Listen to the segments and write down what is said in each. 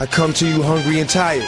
I come to you hungry and tired.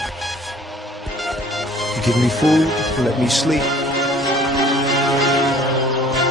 You give me food, and let me sleep.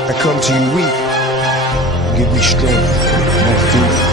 I come to you weak, you give me strength, my feet.